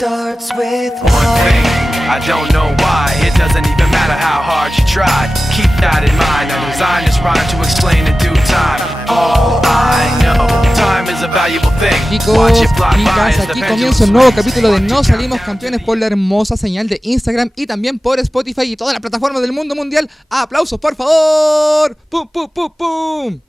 Starts with one thing. I don't know why. It doesn't even matter how hard you try. Keep that in mind. I designed this rhyme to explain in due time. All I know, time is a valuable thing. Chicos, chicas, aquí comienza un nuevo capítulo de No Salimos Campeones por la hermosa señal de Instagram y también por Spotify y todas las plataformas del mundo mundial. ¡Aplausos, por favor! ¡Pum, pum, pum, pum!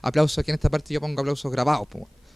Aplausos aquí en esta parte, yo pongo aplausos grabados.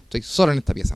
Estoy solo en esta pieza.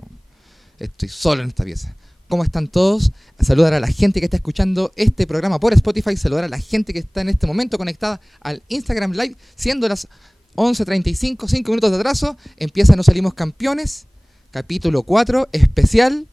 Estoy solo en esta pieza. ¿Cómo están todos? Saludar a la gente que está escuchando este programa por Spotify, saludar a la gente que está en este momento conectada al Instagram Live, siendo las 11.35, 5 minutos de atraso, empieza No Salimos Campeones, capítulo 4, especial,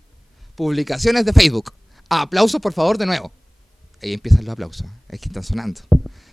publicaciones de Facebook. Aplausos, por favor, de nuevo. Ahí empiezan los aplausos, es que están sonando.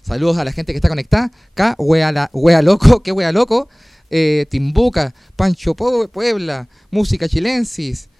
Saludos a la gente que está conectada. Acá, wea, loco, qué wea loco. Eh, Timbuca, Pancho Puebla, Música Chilensis,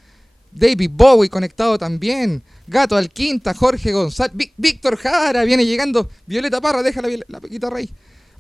David Bowie conectado también. Gato Alquinta, Jorge González, Víctor Jara viene llegando. Violeta Parra, deja la, la guitarra ahí.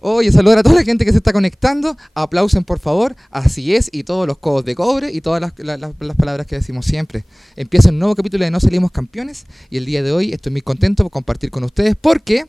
Oye, saludar a toda la gente que se está conectando. Aplausen, por favor. Así es, y todos los codos de cobre y todas las, palabras que decimos siempre. Empieza un nuevo capítulo de No Salimos Campeones. Y el día de hoy estoy muy contento por compartir con ustedes porque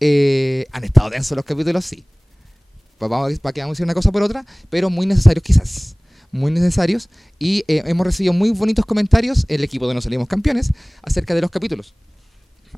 eh, han estado densos los capítulos, sí. Pues vamos, que vamos a una cosa por otra, pero muy necesarios quizás muy necesarios y eh, hemos recibido muy bonitos comentarios, el equipo de No Salimos Campeones, acerca de los capítulos.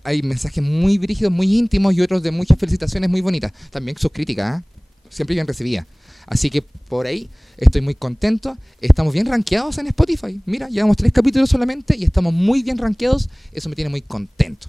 Hay mensajes muy brígidos, muy íntimos y otros de muchas felicitaciones muy bonitas. También sus críticas, ¿eh? siempre bien recibidas. Así que por ahí estoy muy contento. Estamos bien rankeados en Spotify. Mira, llevamos tres capítulos solamente y estamos muy bien rankeados. Eso me tiene muy contento.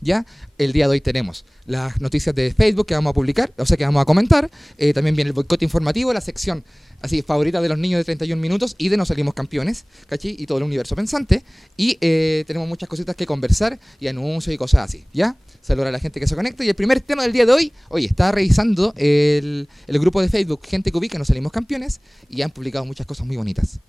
Ya, el día de hoy tenemos las noticias de Facebook que vamos a publicar, o sea que vamos a comentar. Eh, también viene el boicot informativo, la sección así favorita de los niños de 31 minutos y de Nos Salimos Campeones, ¿cachí? Y todo el universo pensante. Y eh, tenemos muchas cositas que conversar y anuncios y cosas así, ¿ya? Saludar a la gente que se conecta. Y el primer tema del día de hoy, oye, estaba revisando el, grupo de Facebook Gente que ubica Nos Salimos Campeones y han publicado muchas cosas muy bonitas.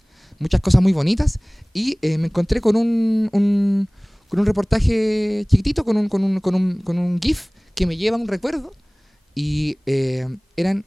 Muchas cosas muy bonitas y eh, me encontré con un, con un reportaje chiquitito, con un, con un, con un, con un GIF que me lleva un recuerdo y eh, eran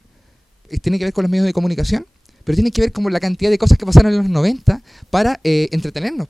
tiene que ver con los medios de comunicación pero tiene que ver con la cantidad de cosas que pasaron en los 90 para eh, entretenernos,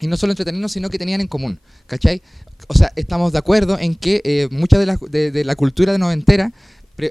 Y no solo entretenernos, sino que tenían en común, ¿cachai? O sea, estamos de acuerdo en que eh, mucha de la, de, la cultura de noventera,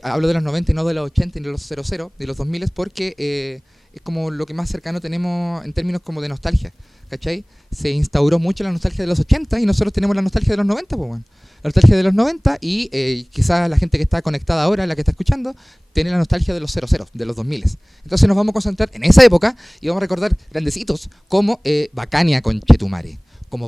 hablo de los 90 y no de los 80 ni de los 00, de los 2000, porque eh, es como lo que más cercano tenemos en términos como de nostalgia, ¿cachai? Se instauró mucho la nostalgia de los 80 y nosotros tenemos la nostalgia de los 90, pues bueno. La nostalgia de los 90 y eh, quizás la gente que está conectada ahora, la que está escuchando, tiene la nostalgia de los 00, de los 2000. Entonces nos vamos a concentrar en esa época y vamos a recordar grandecitos como eh, Bacania con Chetumare, como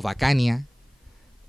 Bacania,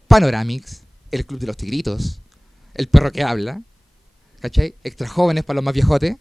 Panoramix, El Club de los Tigritos, El Perro que Habla, ¿cachai? Extra jóvenes para los más viejotes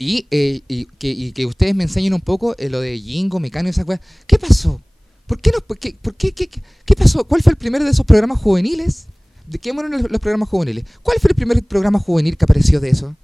y, eh, que, ustedes me enseñen un poco eh, lo de Jingo, Mecano y esas cosas. ¿Qué pasó? ¿Por qué, no, por qué, qué, pasó? ¿Cuál fue el primero de esos programas juveniles? ¿De qué fueron los, programas juveniles? ¿Cuál fue el primer programa juvenil que apareció de eso?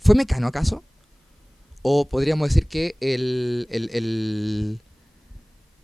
¿Fue Mecano acaso? O podríamos decir que el, el, el,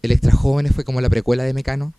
el Extra Jóvenes fue como la precuela de Mecano.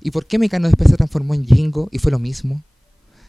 ¿Y por qué Mecano después se transformó en Jingo y fue lo mismo?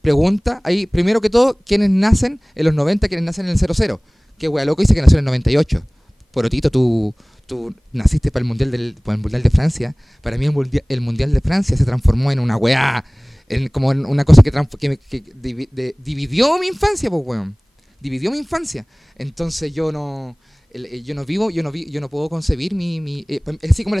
Pregunta, ahí, primero que todo, ¿quiénes nacen en los 90, quiénes nacen en el 00? Qué wea loco dice que nació en el 98. Porotito, tú, tú naciste para el, mundial del, el Mundial de Francia. Para mí el mundial, de Francia se transformó en una weá, en, como en una cosa que, que, dividió mi infancia, pues weón. Dividió mi infancia. Entonces yo no eh, yo no vivo, yo no vi, yo no puedo concebir mi, mi eh, así como la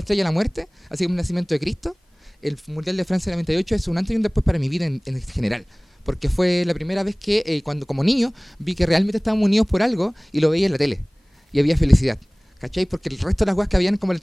estrella de la muerte, así como el nacimiento de Cristo, el Mundial de Francia del 98 es un antes y un después para mi vida en, en general porque fue la primera vez que, eh, cuando como niño, vi que realmente estábamos unidos por algo y lo veía en la tele. Y había felicidad. ¿Cachai? Porque el resto de las weas que habían como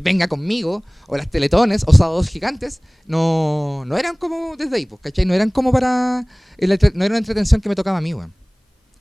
Venga conmigo, o las teletones, o sábados gigantes, no, no eran como desde ahí, pues. No eran como para. no era una entretención que me tocaba a mí, weón.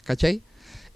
¿Cachai?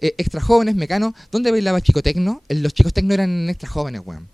Eh, extra jóvenes, mecano. ¿Dónde bailaba chico tecno? Los chicos tecno eran extra jóvenes, weón.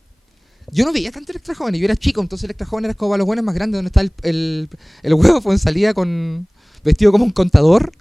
Yo no veía tanto el extra jóvenes, yo era chico, entonces el extra joven era como para los buenos más grandes, donde está el, el, el huevo, pues salía con, vestido como un contador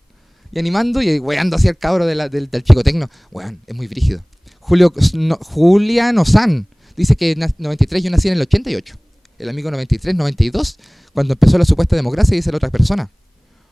y animando y weando hacia el cabro del, chico tecno. Weón, es muy brígido. Julio, no, Juliano San dice que en 93 yo nací en el 88. El amigo 93, 92, cuando empezó la supuesta democracia, dice la otra persona.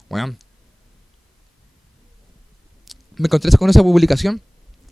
Weón. Me encontré con esa publicación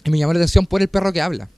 y me llamó la atención por el perro que habla.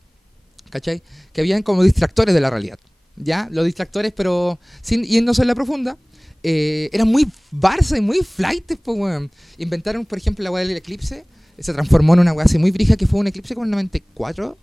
¿Cachai? Que habían como distractores de la realidad. ya, los distractores, pero sin yéndose en la profunda, eh, eran muy Barça y muy flight, pues, weón. Inventaron, por ejemplo, la weá del eclipse, se transformó en una weá así muy brija que fue un eclipse como el 94,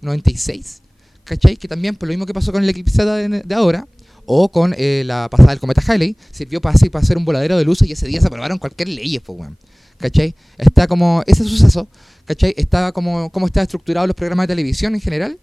96, ¿cachai? Que también, por lo mismo que pasó con el eclipse de, de ahora, o con eh, la pasada del cometa Halley, sirvió para, para hacer un voladero de luces y ese día se aprobaron cualquier ley, pues, weón. ¿Cachai? Está como, ese suceso, ¿cachai? Está como, cómo está estructurado los programas de televisión en general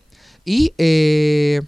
y, eh,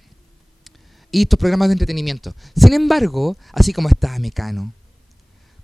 y estos programas de entretenimiento. Sin embargo, así como estaba Mecano,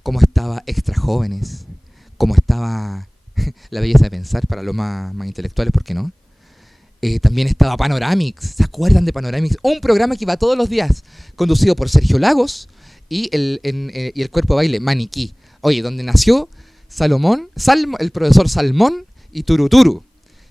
como estaba Extra Jóvenes, como estaba La Belleza de Pensar para los más, intelectuales, ¿por qué no? Eh, también estaba Panoramix. ¿Se acuerdan de Panoramix? Un programa que iba todos los días, conducido por Sergio Lagos y el, eh, y el cuerpo de baile Maniquí. Oye, donde nació Salomón, el profesor Salmón y Turuturu,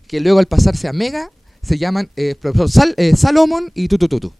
que luego al pasarse a Mega se llaman eh, profesor Salomón y Tutututu.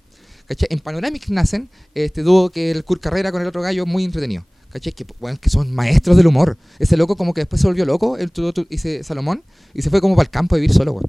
En Panoramix nacen este dúo que el Kurt Carrera con el otro gallo muy entretenido. ¿Cachai? Que, bueno, que son maestros del humor. Ese loco como que después se volvió loco, el Tututu, y Salomón, y se fue como para el campo a vivir solo, güey.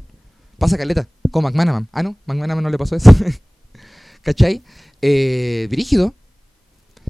Pasa caleta, como McManaman. Ah, no, McManaman no le pasó eso. ¿Cachai? Eh, brígido.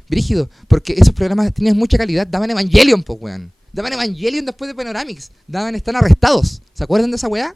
Brígido. Porque esos programas tenían mucha calidad. Daban Evangelion, pues, weón. Daban Evangelion después de Panoramix. Daban Están Arrestados. ¿Se acuerdan de esa weá?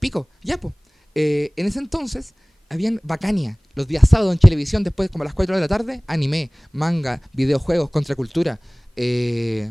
pico. Ya, pues. Eh, en ese entonces, habían Bacania. Los días sábados en televisión, después como a las 4 de la tarde, anime, manga, videojuegos, contracultura. Eh,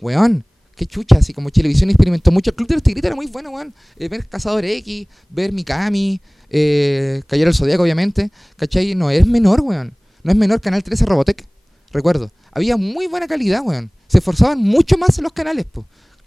weón, qué chucha, así como Televisión experimentó mucho. El Club de los Tigritos era muy bueno, weón. Eh, ver Cazador X, ver Mikami, eh, Cayero el Zodíaco, obviamente. ¿Cachai? No es menor, weón. No es menor Canal 13 Robotech. Recuerdo. Había muy buena calidad, weón. Se esforzaban mucho más los canales, pues.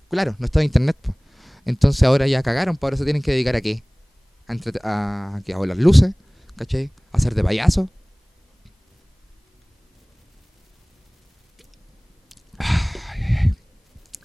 Claro, no estaba internet, pues. Entonces ahora ya cagaron, pues ahora se tienen que dedicar a qué? A, a, a volar luces, ¿cachai? Hacer de payaso.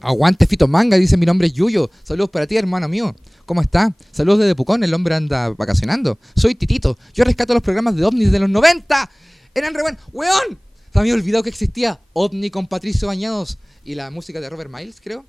Aguante Fito Manga, dice mi nombre es Yuyo. Saludos para ti, hermano mío. ¿Cómo está? Saludos desde Pucón, el hombre anda vacacionando. Soy Titito. Yo rescato los programas de ovnis de los 90. Eran re buenos. ¡Weón! Se me había olvidado que existía OVNI con Patricio Bañados y la música de Robert Miles, creo.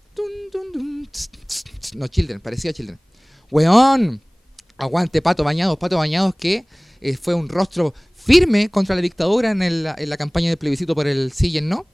No, Children, parecía Children. ¡Weón! Aguante Pato Bañados, Pato Bañados que eh, fue un rostro firme contra la dictadura en, la campaña de plebiscito por el sí y el no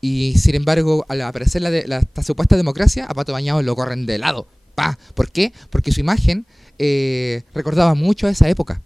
y sin embargo, al aparecer la, supuesta democracia, a Pato Bañado lo corren de lado. Pa. ¿Por qué? Porque su imagen eh, recordaba mucho a esa época.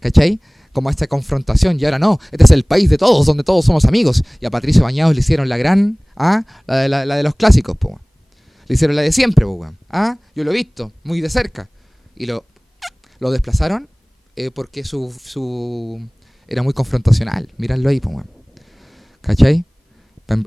¿Cachai? Como a esta confrontación. Y ahora no, este es el país de todos, donde todos somos amigos. Y a Patricio Bañados le hicieron la gran, ¿ah? la, de, la, de los clásicos, po. Le hicieron la de siempre, po, ¿ah? Yo lo he visto, muy de cerca. Y lo, lo desplazaron eh, porque su, su... era muy confrontacional. Mírenlo ahí, po, ¿Cachai?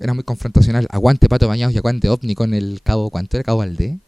era muy confrontacional. Aguante Pato Bañados y aguante OVNI con el cabo, ¿cuánto era? Cabo Valdé.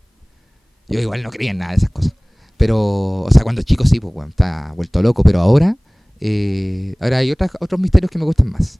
Yo igual no creía en nada de esas cosas. Pero, o sea, cuando chico sí, pues, está vuelto loco. Pero ahora, eh, ahora hay otras, otros misterios que me gustan más.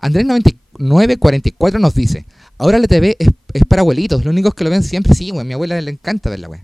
Andrés9944 nos dice, ahora la TV es, es, para abuelitos, los únicos que lo ven siempre, sí, güey, mi abuela le encanta verla, güey.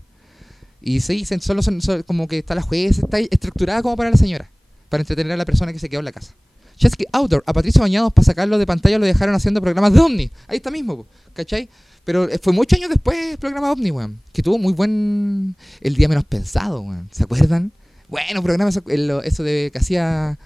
Y sí, solo son, como que está la jueza, está estructurada como para la señora, para entretener a la persona que se quedó en la casa. Chesky Outdoor, a Patricio Bañados para sacarlo de pantalla lo dejaron haciendo programas de OVNI. Ahí está mismo, ¿cachai? Pero eh, fue muchos años después el programa OVNI, weón. Que tuvo muy buen... El día menos pensado, weón. ¿Se acuerdan? Bueno, programa eso, de que hacía...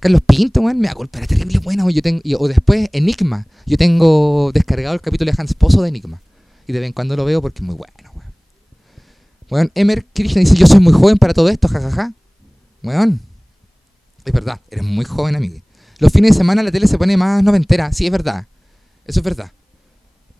Carlos Pinto, weón, me da culpa, era terrible bueno. Yo tengo, o después, Enigma. Yo tengo descargado el capítulo de Hans Pozo de Enigma. Y de vez en cuando lo veo porque es muy bueno, weón. Emer Kirchner dice, yo soy muy joven para todo esto, jajaja. Weón, es verdad, eres muy joven, amigo. Los fines de semana la tele se pone más noventera. Sí, es verdad. Eso es verdad.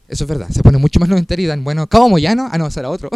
Eso es verdad. Se pone mucho más noventera y dan, bueno, Cabo Moyano. Ah, no, será otro.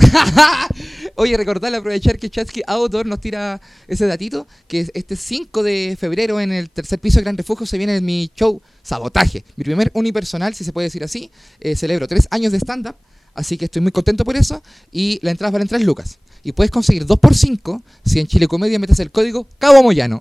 Oye, recordar, aprovechar que Chatsky Outdoor nos tira ese datito, que este 5 de febrero en el tercer piso de Gran Refugio se viene mi show Sabotaje. Mi primer unipersonal, si se puede decir así. Eh, celebro tres años de stand-up, así que estoy muy contento por eso. Y la entrada vale 3 lucas y puedes conseguir 2 por 5 si en Chile Comedia metes el código Cabo Moyano.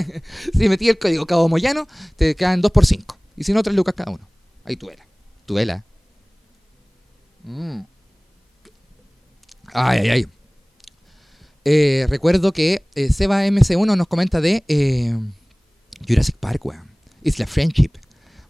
si metí el código Cabo Moyano, te quedan 2 por 5. Y si no, 3 lucas cada uno. Ahí tu vela. Tu vela. Mm. Ay, ay, ay. Eh, recuerdo que eh, Seba MC1 nos comenta de eh, Jurassic Park, weón. Isla Friendship.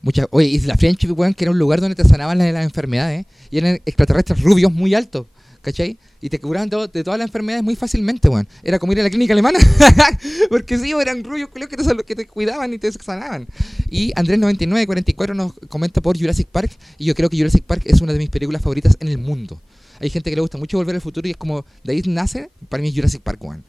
Mucha, oye, Isla Friendship, weón, que era un lugar donde te sanaban las, las enfermedades. Y eran extraterrestres rubios muy altos. ¿Cachai? Y te curaban de todas las enfermedades muy fácilmente, weón. Era como ir a la clínica alemana. Porque sí, eran rubios que te, que te cuidaban y te sanaban. Y Andrés9944 nos comenta por Jurassic Park. Y yo creo que Jurassic Park es una de mis películas favoritas en el mundo. Hay gente que le gusta mucho volver al futuro y es como de ahí nace, para mí Jurassic Park, weón.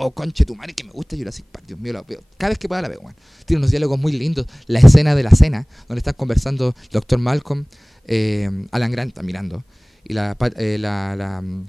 Oh, conche tu madre, que me gusta Jurassic Park, Dios mío, la veo. Cada vez que pueda la veo, weón. Tiene unos diálogos muy lindos. La escena de la cena, donde están conversando Dr. Malcolm, eh, Alan Grant está mirando y la, eh, la, la, mm,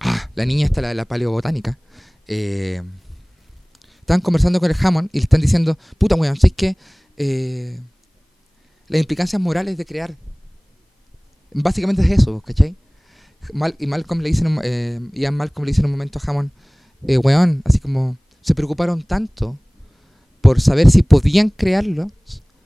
ah, la, niña está la, la paleobotánica. Eh, están conversando con el Hammond y le están diciendo, puta weón, ¿sabes qué? Eh, las implicancias morales de crear. Básicamente es eso, ¿cachai? y Malcolm le dice, eh, Ian Malcolm le dice en un momento a Hammond, eh, weón, así como se preocuparon tanto por saber si podían crearlos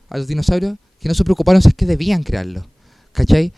a los dinosaurios que no se preocuparon si es que debían crearlos, ¿cachai?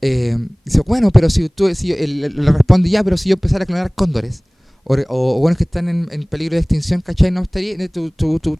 Eh, dice, bueno, pero si tú le responde, ya, pero si yo empezara a clonar cóndores, o, bueno, que están en, peligro de extinción, ¿cachai? No estaría, eh, tu,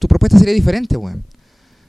propuesta sería diferente, weón.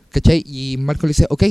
¿Cachai? Y Marco le dice, ok,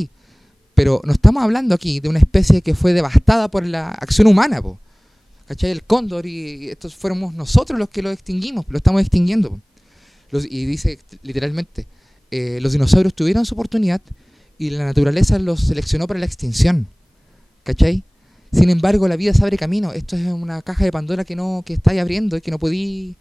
pero no estamos hablando aquí de una especie que fue devastada por la acción humana, po. ¿Cachai? El cóndor y estos fuéramos nosotros los que lo extinguimos, lo estamos extinguiendo. y dice literalmente, eh, los dinosaurios tuvieron su oportunidad y la naturaleza los seleccionó para la extinción. ¿Cachai? Sin embargo, la vida se abre camino. Esto es una caja de Pandora que no que estáis abriendo y que no podí.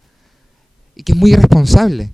y que es muy irresponsable.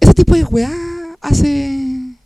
Ese tipo de weá hace.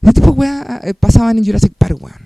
Ese tipo de weá eh, pasaban en Jurassic Park, weón.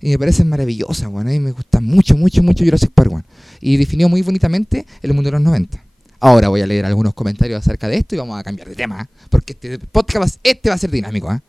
Y me parece maravillosa, weón. A mí me gusta mucho, mucho, mucho Jurassic Park, weón. Y definió muy bonitamente el mundo de los 90. Ahora voy a leer algunos comentarios acerca de esto y vamos a cambiar de tema, porque este podcast este va a ser dinámico. ¿eh?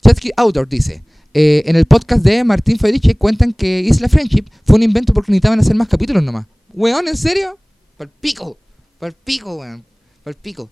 Chesky Outdoor dice, eh, en el podcast de Martín Federici cuentan que Isla Friendship fue un invento porque necesitaban hacer más capítulos nomás. Weón, ¿en serio? Pal pico, pal pico, weón, pal pico.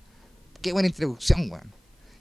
Qué buena introducción, weón.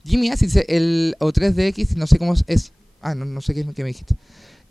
Jimmy Ass dice, el O3DX, no sé cómo es. Ah, no, no sé qué, qué me dijiste.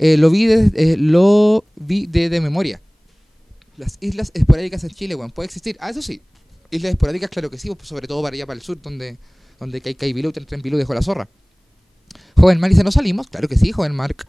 Eh, lo vi, de, eh, lo vi de, de, memoria. Las islas esporádicas en Chile, weón, puede existir. Ah, eso sí. Islas esporádicas, claro que sí, pues, sobre todo para allá para el sur, donde, donde hay Bilú, tren Bilú dejó la zorra. Joven Mark dice, ¿no salimos? Claro que sí, joven Mark.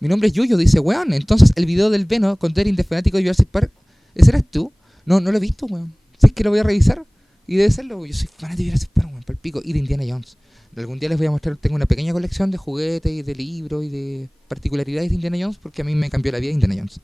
Mi nombre es Yuyo, dice, weón. Entonces, el video del Veno con Daring de fanático de Jurassic Park, ¿ese eres tú? No, no lo he visto, weón. Si es que lo voy a revisar. Y debe serlo, yo soy fanático de Jurassic Park, weón, para el pico. Y de Indiana Jones. Algún día les voy a mostrar, tengo una pequeña colección de juguetes y de libros y de particularidades de Indiana Jones, porque a mí me cambió la vida Indiana Jones.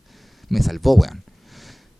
Me salvó, weón.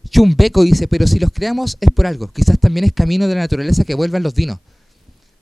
Chumbeco dice, pero si los creamos es por algo. Quizás también es camino de la naturaleza que vuelvan los dinos.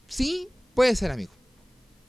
Sí, puede ser, amigo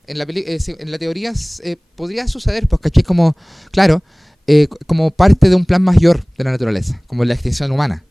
en la, eh, teoría eh, podría suceder, pues, ¿cachai? Como, claro, eh, como parte de un plan mayor de la naturaleza, como la extinción humana,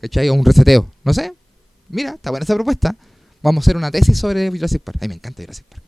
¿cachai? O un reseteo, no sé. Mira, está buena esa propuesta. Vamos a hacer una tesis sobre Jurassic Park. Ay, me encanta Jurassic Park.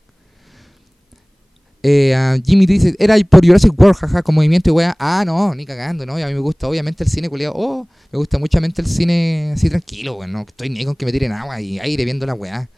Jimmy dice, era por Jurassic World, jaja, con movimiento y wea. Ah, no, ni cagando, ¿no? Y a mí me gusta obviamente el cine culiado. Oh, me gusta muchamente el cine así tranquilo, weón. No estoy ni con que me tiren agua y aire viendo la weá.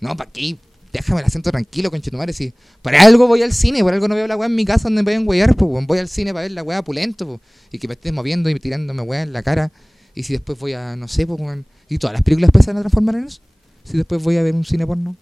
No, ¿para qué? déjame el acento tranquilo, conchetumare. Si para algo voy al cine, por algo no veo la weá en mi casa donde me pueden wear, pues voy al cine para ver la weá pulento, y que me estés moviendo y tirándome weá en la cara. Y si después voy a, no sé, pues, y todas las películas pesan a transformar en eso. Si después voy a ver un cine porno,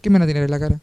¿qué me van a tirar en la cara?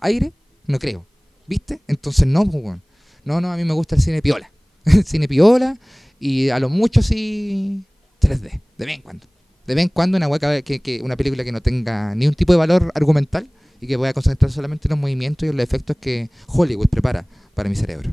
¿Aire? No creo. ¿Viste? Entonces no, pues, No, no, a mí me gusta el cine piola. el cine piola y a lo mucho sí 3D, de vez en cuando. De vez en cuando una, que, que, una película que no tenga ni un tipo de valor argumental y que voy a concentrar solamente en los movimientos y en los efectos que Hollywood prepara para mi cerebro.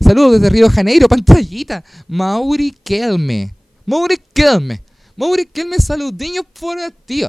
Saludos desde Río de Janeiro, pantallita. Mauri Kelme. Mauri Kelme. Mauri Kelme, saludinho por ti.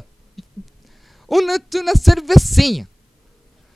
Una, una cervecinha.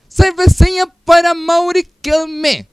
Cervecinha para Mauri Kelme.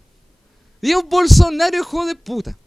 E o Bolsonaro, hijo de puta.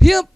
E o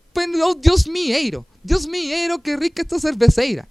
oh, Dios mío, Dios mío, que rica esta cerveceira.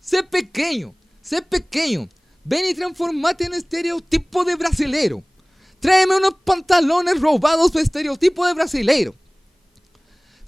Sé pequeño, sé pequeño. Ven y transformate en estereotipo de brasilero. Tráeme unos pantalones robados de estereotipo de brasilero.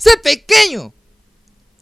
Sé pequeño.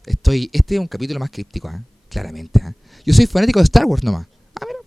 Estoy, este es un capítulo más críptico, ¿eh? claramente. ¿eh? Yo soy fanático de Star Wars nomás. Ah, mira.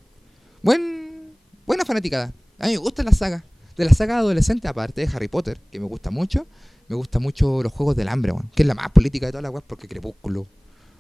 Buen, buena fanaticada. A mí me gusta la saga. De la saga adolescente, aparte de Harry Potter, que me gusta mucho, me gusta mucho los Juegos del Hambre, que es la más política de todas las web, porque Crepúsculo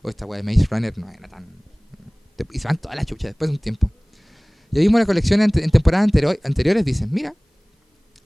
o esta web de Maze Runner no era tan y se van todas las chuchas después de un tiempo. Ya vimos la colección en, temporadas anteriores, dicen, mira,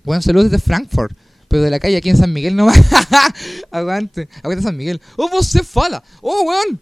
Weón, saludos desde Frankfurt. Pero de la calle aquí en San Miguel nomás. aguante, aguante San Miguel. ¡Oh, vos se fala! ¡Oh, weón!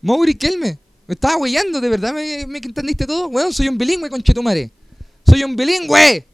Mauri Kelme. Me estaba weyando, de verdad me, me entendiste todo. Weón, soy un bilingüe, conchetumare. Soy un bilingüe.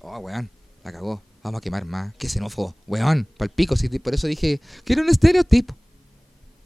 Oh, weón, la cagó. Vamos a quemar más. Qué xenófobo. Weón, palpico. Sí, por eso dije que era un estereotipo.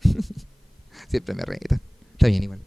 Siempre me retan. Está bien igual.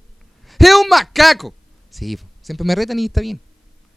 ¡Es un macaco! Sí, siempre me retan y está bien.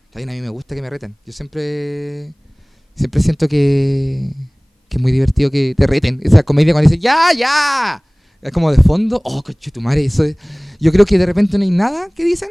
Está bien, a mí me gusta que me retan. Yo siempre siempre siento que, que es muy divertido que te reten. Esa comedia cuando dicen, ¡ya, ya! Es como de fondo, ¡oh, coche tu madre! Eso Yo creo que de repente no hay nada que dicen,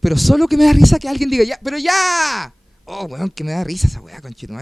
pero solo que me da risa que alguien diga, ¡ya, pero ya! ¡Oh, weón, que me da risa esa weá, conche tu!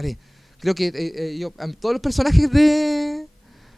Creo que eh, eh, yo, todos los personajes de.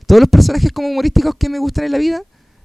Todos los personajes como humorísticos que me gustan en la vida,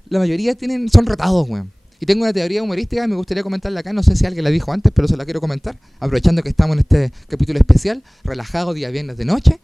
la mayoría tienen son retados, weón. Y tengo una teoría humorística y me gustaría comentarla acá. No sé si alguien la dijo antes, pero se la quiero comentar. Aprovechando que estamos en este capítulo especial, relajado día viernes de noche,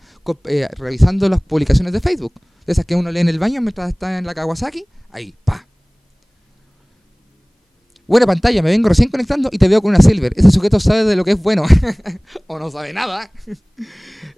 eh, revisando las publicaciones de Facebook. De esas que uno lee en el baño mientras está en la Kawasaki. Ahí, pa. Buena pantalla, me vengo recién conectando y te veo con una silver. Ese sujeto sabe de lo que es bueno. o no sabe nada.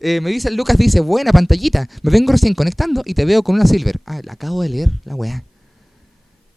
Eh, me dice, Lucas dice, buena pantallita. Me vengo recién conectando y te veo con una silver. Ah, la acabo de leer, la weá.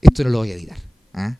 Esto no lo voy a editar. ¿Ah?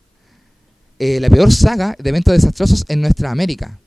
Eh, la peor saga de eventos desastrosos en nuestra América.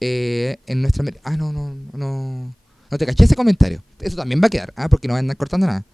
Eh, en nuestra Ah, no, no, no. No te caché ese comentario. Eso también va a quedar, ¿ah? porque no van a andar cortando nada.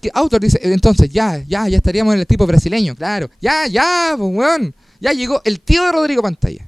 que Autor dice, eh, entonces ya, ya, ya estaríamos en el tipo brasileño, claro. Ya, ya, pues weón. Ya llegó el tío de Rodrigo Pantalla.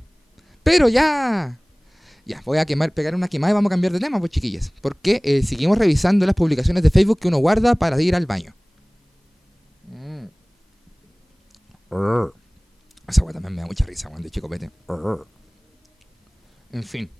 Pero ya. Ya, voy a quemar, pegar una quemada y vamos a cambiar de tema, pues chiquillas. Porque seguimos revisando las publicaciones de Facebook que uno guarda para ir al baño. Esa weá también me da mucha risa, weón, de chico pete. En fin.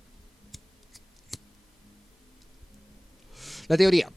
La teoría.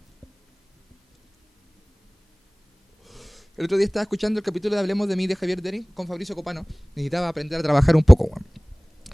El otro día estaba escuchando el capítulo de Hablemos de mí de Javier Deri con Fabricio Copano. Necesitaba aprender a trabajar un poco, weón.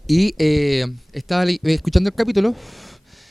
Y eh, estaba escuchando el capítulo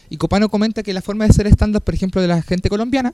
y Copano comenta que la forma de ser estándar, por ejemplo, de la gente colombiana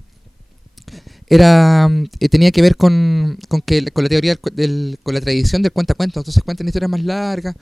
era eh, tenía que ver con, con, que, con la teoría del, con la tradición del cuenta cuentos. Entonces cuentan historias más largas,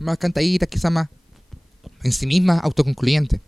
más cantaditas, quizás más en sí mismas autoconcluyentes.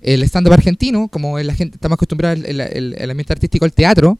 El stand-up argentino, como la gente está más acostumbrada el, el, ambiente artístico al teatro,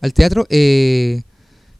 al teatro, eh,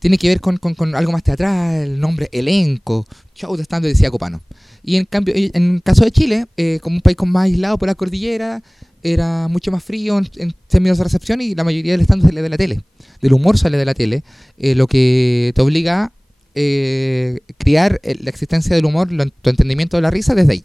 tiene que ver con, con, algo más teatral, el nombre elenco, show de stand-up, decía Copano. Y en cambio, en el caso de Chile, eh, como un país con más aislado por la cordillera, era mucho más frío en, términos de recepción y la mayoría del stand sale de la tele. Del humor sale de la tele, eh, lo que te obliga a eh, criar la existencia del humor, tu entendimiento de la risa desde ahí.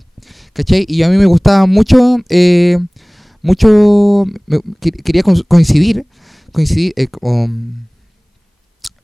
¿Cachai? Y a mí me gustaba mucho, eh, mucho, quería coincidir, coincidir con,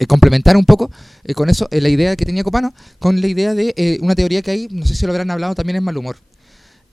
complementar un poco con eso, la idea que tenía Copano, con la idea de una teoría que hay, no sé si lo habrán hablado, también es mal humor.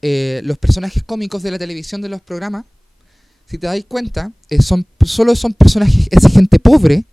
Eh, los personajes cómicos de la televisión de los programas, si te dais cuenta, eh, son, solo son personajes, es gente pobre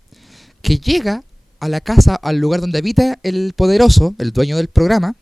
que llega a la casa, al lugar donde habita el poderoso, el dueño del programa,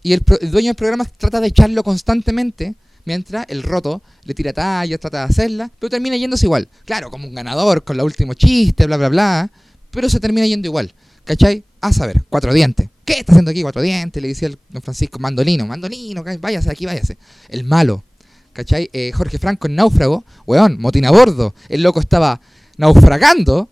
y el, dueño del programa trata de echarlo constantemente, mientras el roto le tira tallas, trata de hacerla, pero termina yéndose igual. Claro, como un ganador, con la último chiste, bla, bla, bla, pero se termina yendo igual. ¿Cachai? A saber, cuatro dientes. ¿Qué está haciendo aquí cuatro dientes? Le decía el don Francisco, mandolino, mandolino, váyase aquí, váyase. El malo. ¿Cachai? Eh, Jorge Franco en náufrago, weón, motín a bordo. El loco estaba naufragando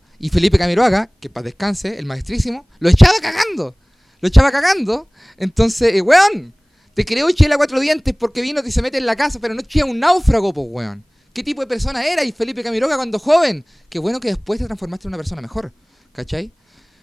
y Felipe Camiroaga, que para descanse, el maestrísimo, lo echaba cagando. Lo echaba cagando. Entonces, eh, weón, te creo Chela cuatro dientes porque vino y se mete en la casa, pero no eché un náufrago, pues, weón. ¿Qué tipo de persona era? Y Felipe Camiroaga cuando joven. Qué bueno que después te transformaste en una persona mejor. ¿Cachai?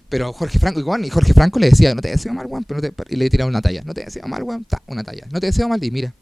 Pero Jorge Franco, igual, y Jorge Franco le decía, no te deseo mal, weón, pero no te, y le tiraba una talla. No te deseo mal, weón, ta, una talla. No te deseo mal, y mira.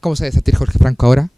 ¿Cómo se debe Jorge Franco ahora?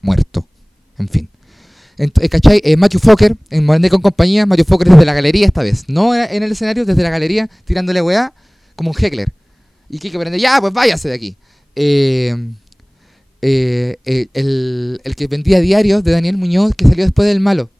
muerto. En fin. Entonces, ¿Cachai? Eh, Matthew Fokker, en Morandé con compañía, Matthew Fokker desde la galería esta vez. No en el escenario, desde la galería, tirándole weá, como un heckler. Y Kike prende, ya, pues váyase de aquí. Eh, eh, el, el, que vendía diarios de Daniel Muñoz, que salió después del malo.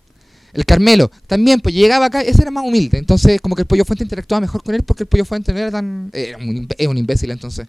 El Carmelo, también, pues llegaba acá, ese era más humilde. Entonces, como que el Pollo Fuente interactuaba mejor con él porque el Pollo Fuente no era tan. Era un, imbécil, entonces.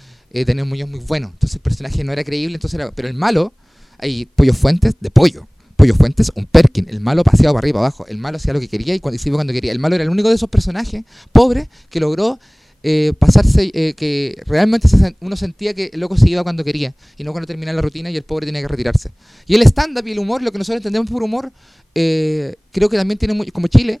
Eh, tenía un Muñoz muy bueno. Entonces, el personaje no era creíble, entonces era. Pero el malo, hay Pollo Fuentes de pollo. Pollo Fuentes, un Perkin. El malo paseaba para arriba abajo. El malo hacía lo que quería y cuando, cuando quería. El malo era el único de esos personajes pobres que logró eh, pasarse, eh, que realmente uno sentía que el loco se iba cuando quería y no cuando terminaba la rutina y el pobre tenía que retirarse. Y el stand-up y el humor, lo que nosotros entendemos por humor, eh, creo que también tiene, como Chile,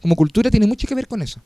como cultura, tiene mucho que ver con eso,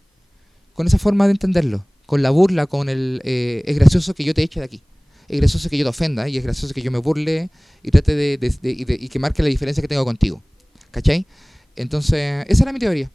con esa forma de entenderlo, con la burla, con el es gracioso que yo te eche de aquí. Es gracioso que yo te ofenda y es gracioso que yo me burle y trate de, y que marque la diferencia que tengo contigo. ¿Cachai? Entonces, esa era mi teoría.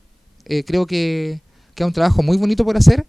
creo que, que es un trabajo muy bonito por hacer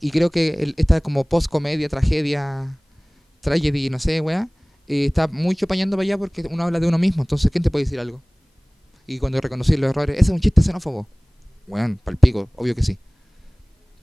y creo que esta como post-comedia, tragedia, tragedy, no sé, weá, eh, está mucho pañando para allá porque uno habla de uno mismo. Entonces, ¿quién te puede decir algo? Y cuando reconocí los errores, ese es un chiste xenófobo. Weón, palpico, obvio que sí.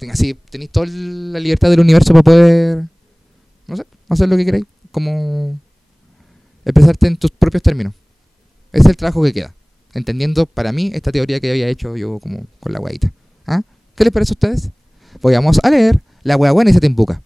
Así, tenéis toda la libertad del universo para poder, no sé, hacer lo que queráis. Como expresarte en tus propios términos. Es el trabajo que queda. Entendiendo para mí esta teoría que había hecho yo como con la guaita. ¿Ah? ¿Qué les parece a ustedes? vamos a leer la buena y se te embuca.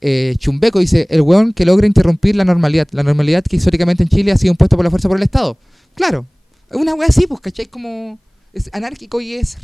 Eh, Chumbeco dice, el weón que logra interrumpir la normalidad. La normalidad que históricamente en Chile ha sido impuesta por la fuerza por el Estado. Claro, una wea así, pues, ¿cachai? Como es anárquico y es,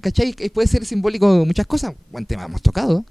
¿cachai? Puede ser simbólico de muchas cosas. Buen tema hemos tocado.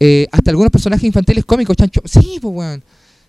Eh, hasta algunos personajes infantiles cómicos, chancho. Sí, pues, weón.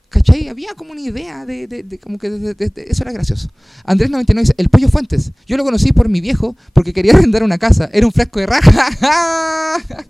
¿Cachai? Había como una idea de, de, como que eso era gracioso. Andrés 99 dice, el pollo Fuentes. Yo lo conocí por mi viejo porque quería arrendar una casa. Era un frasco de raja.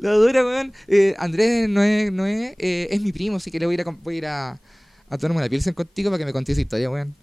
lo dura, weón. Eh, Andrés no es, no es, es mi primo, así que le voy a ir a, voy a, a, a tomarme una pilsen contigo para que me contes esa historia, weón.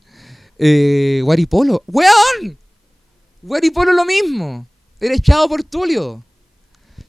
Eh, Guaripolo. ¡Weón! Guaripolo lo mismo. Era echado por Tulio.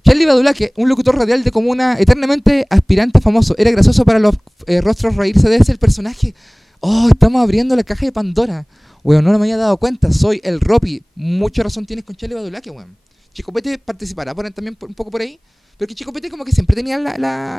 Charlie Badulaque, un locutor radial de comuna eternamente aspirante famoso. Era gracioso para los eh, rostros reírse de ese personaje. Oh, estamos abriendo la caja de Pandora. Weón, no me había dado cuenta. Soy el Ropi. Mucha razón tienes con Charlie Badulaque, weón. Chicopete participará por, también un poco por ahí. Pero que Chicopete como que siempre tenía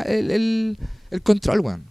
el, el control, weón.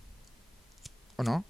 ¿O no?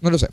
No lo sé.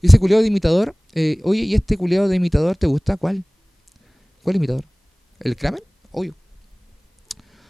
Y ese culiado de imitador, eh, oye, ¿y este culiado de imitador te gusta? ¿Cuál? ¿Cuál imitador? ¿El Kramer? Obvio.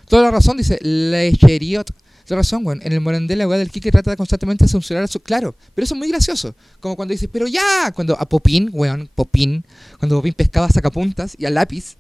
Toda la razón, dice Lecheriot. Toda la razón, weón. En el Morandel, la weá del Kike trata constantemente de censurar a su. Claro, pero eso es muy gracioso. Como cuando dice, pero ya. Cuando a Popín, weón, Popín. Cuando Popín pescaba sacapuntas y al lápiz.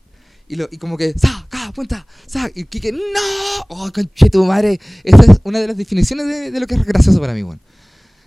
Y, lo, y como que, saca, punta, saca. Y Kike, no. Oh, conche tu madre. Esa es una de las definiciones de, de lo que es gracioso para mí, weón.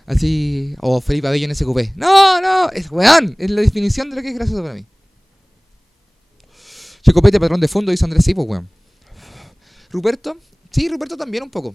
Así, o Felipe Abello en SQP. No, no, es weón, es la definición de lo que es gracioso para mí. Checopete, patrón de fondo, dice Andrés, sí, pues weón. Ruperto, sí, Ruperto también un poco.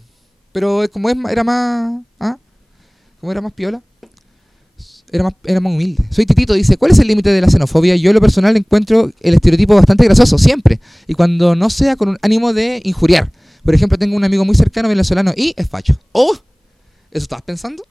Pero como es, era más. ¿ah? Como era más piola. Era más, era más humilde. Soy Titito, dice, ¿cuál es el límite de la xenofobia? Yo en lo personal encuentro el estereotipo bastante gracioso, siempre. Y cuando no sea con un ánimo de injuriar. Por ejemplo, tengo un amigo muy cercano venezolano y es facho. ¿Oh? ¿Eso estabas pensando?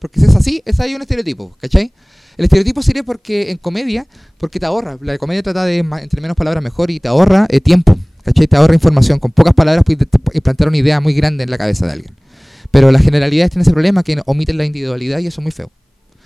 Porque si es así, es ahí un estereotipo, ¿cachai? El estereotipo sirve porque en comedia, porque te ahorra. La comedia trata de, entre menos palabras, mejor y te ahorra eh, tiempo, ¿cachai? Te ahorra información. Con pocas palabras puedes implantar una idea muy grande en la cabeza de alguien. Pero las generalidades tienen ese problema que omiten la individualidad y eso es muy feo.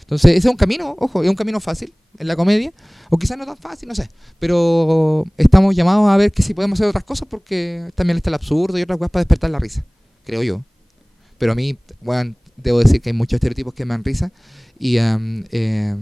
Entonces, ese es un camino, ojo, es un camino fácil en la comedia, o quizás no tan fácil, no sé. Pero estamos llamados a ver que si podemos hacer otras cosas porque también está el absurdo y otras cosas para despertar la risa, creo yo. Pero a mí, bueno, debo decir que hay muchos estereotipos que me dan risa. Y um, eh,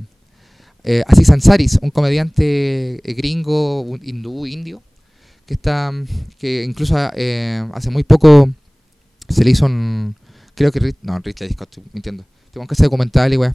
eh, así Sansaris, un comediante eh, gringo, hindú, indio, que está que incluso eh, hace muy poco se le hizo un creo que no Richard Scott estoy mintiendo. Tengo que hacer documental y weá.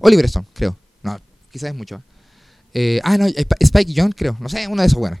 Oliver Stone creo. No quizás es mucho eh, ah no Spike John creo. No sé uno de esos buenos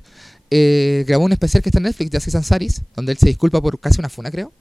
eh, grabó un especial que está en Netflix de Así Sansaris donde él se disculpa por casi una funa creo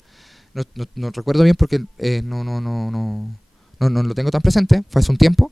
no, no, recuerdo bien porque eh, no, no, no, no, no, no lo tengo tan presente, fue hace un tiempo.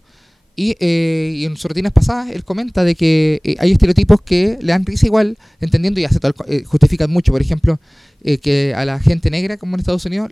Y, eh, y, en sus rutinas pasadas él comenta de que eh, hay estereotipos que le dan risa igual, entendiendo y hace todo, justifican mucho. Por ejemplo, que a la gente negra, como en Estados Unidos,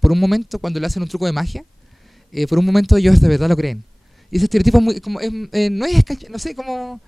por un momento, cuando le hacen un truco de magia, por un momento ellos de verdad lo creen. Y ese estereotipo muy, como, no es, no sé, como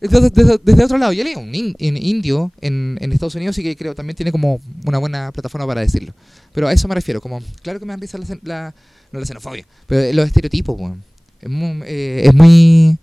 desde, otro lado, yo leí un indio en, en, Estados Unidos y que creo también tiene como una buena plataforma para decirlo. Pero a eso me refiero, como, claro que me han risa la, la, no la xenofobia, pero los estereotipos, bueno, es muy... Eh, es, muy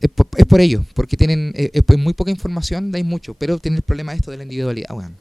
es, por, ello, porque tienen eh, es, muy poca información, dais mucho, pero tienen el problema esto de la individualidad, bueno,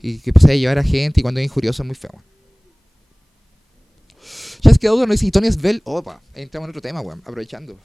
y que pasa a llevar a gente y cuando es injurioso es muy feo. Ya es que no dice, y Tony Svel, opa, entramos en otro tema, bueno, aprovechando.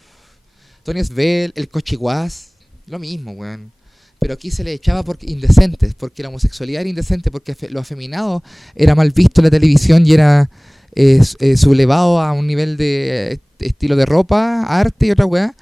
Tony Svel, el Cochiguaz. Lo mismo, weón. Pero aquí se le echaba porque indecentes, porque la homosexualidad era indecente, porque lo afeminado era mal visto en la televisión y era eh, eh, sublevado a un nivel de estilo de ropa, arte y otra weá,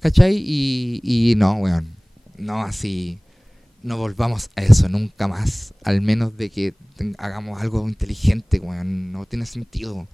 ¿cachai? Y, y no, weón, no así, no volvamos a eso nunca más, al menos de que hagamos algo inteligente, weón, no tiene sentido.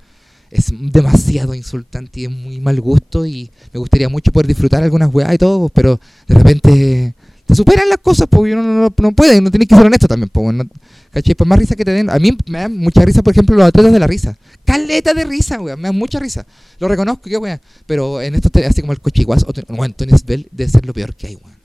Es demasiado insultante y es muy mal gusto y me gustaría mucho poder disfrutar algunas weas y todo, pero de repente te superan las cosas, porque uno no, no, puede, no tiene que ser honesto también, pues, no, ¿cachai? Pues más risa que te den. A mí me da mucha risa, por ejemplo, los atletas de la risa. Caleta de risa, weón, me da mucha risa. Lo reconozco, qué weón. Pero en esto, así como el cochiguas, o Tony Svel debe ser lo peor que hay, weón.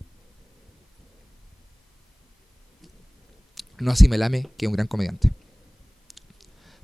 No así me lame que un gran comediante.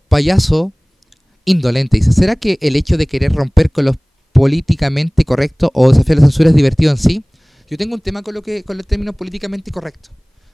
Payaso indolente. Dice, ¿será que el hecho de querer romper con los políticamente correctos o desafiar la censura es divertido en sí? Yo tengo un tema con lo que con el término políticamente correcto,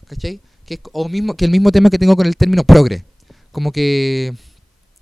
¿cachai? Que o mismo que el mismo tema que tengo con el término progre, como que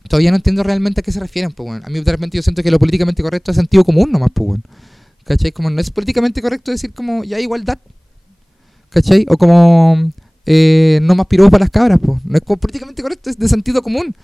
todavía no entiendo realmente a qué se refieren, pues bueno. A mí de repente yo siento que lo políticamente correcto es sentido común nomás, pues bueno. ¿Cachai? Como no es políticamente correcto decir como ya igualdad, ¿cachai? O como eh, no más piropos para las cabras, pues. No es como políticamente correcto, es de sentido común.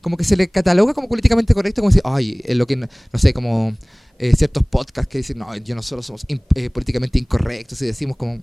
Como que se le cataloga como políticamente correcto, como decir, ay, es lo que, no sé, como eh, ciertos podcasts que dicen, no, yo nosotros somos eh, políticamente incorrectos y decimos como,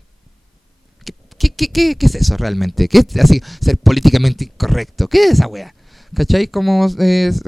¿qué, qué, qué, qué es eso realmente? ¿Qué es así, ser políticamente incorrecto? ¿Qué es esa wea? ¿Cachai? Como,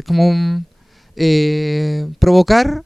como eh, provocar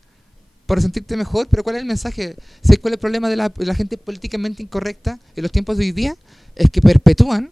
para sentirte mejor, pero ¿cuál es el mensaje? ¿Sabes cuál es el problema de la, de la, gente políticamente incorrecta en los tiempos de hoy día? Es que perpetúan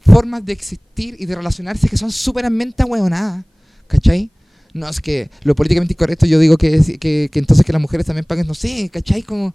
formas de existir y de relacionarse que son súperamente ahueonadas, ¿cachai? no, es que lo políticamente incorrecto yo digo que, que, que entonces que las mujeres también paguen, no sé, ¿cachai? Como,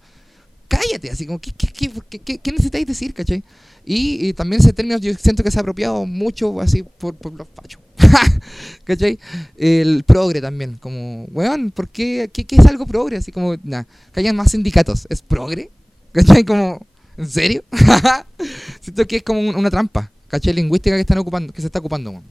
cállate, así como, ¿qué, qué, qué, qué necesitáis decir, cachai? Y, también ese término yo siento que se ha apropiado mucho así por, por los fachos, ¿cachai? El progre también, como, weón, ¿por qué, qué, es algo progre? Así como, nada, que hayan más sindicatos, ¿es progre? ¿Cachai? Como, ¿en serio? siento que es como una trampa, ¿cachai? Lingüística que, están ocupando, que se está ocupando, weón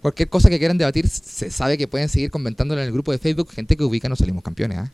cualquier cosa que quieran debatir, se sabe que pueden seguir comentándolo en el grupo de Facebook, gente que ubica no salimos campeones. ¿ah?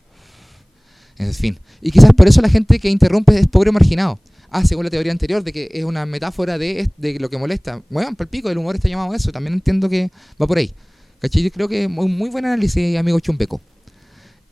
En fin. Y quizás por eso la gente que interrumpe es pobre o marginado. Ah, según la teoría anterior, de que es una metáfora de, lo que molesta. Bueno, para el pico, el humor está llamado eso. También entiendo que va por ahí. ¿Cachai? Yo creo que muy, muy buen análisis, amigo Chumbeco.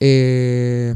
Eh,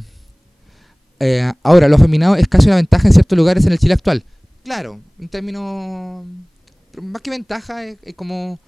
eh, ahora, lo afeminado es casi una ventaja en ciertos lugares en el Chile actual. Claro, en términos. Más que ventaja, es como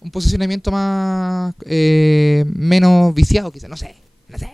un posicionamiento más eh, menos viciado, quizás, no sé, no sé,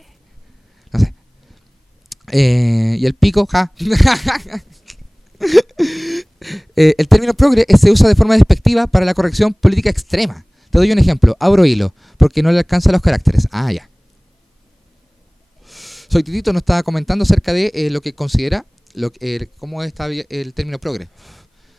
no sé. Eh, y el pico, ja. Eh, el término progre se usa de forma despectiva para la corrección política extrema. Te doy un ejemplo, abro hilo, porque no le alcanza los caracteres. Ah, ya. Soy Titito, nos estaba comentando acerca de lo que considera, cómo está el término progre.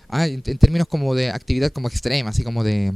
Ah, en, términos como de actividad como extrema, así como de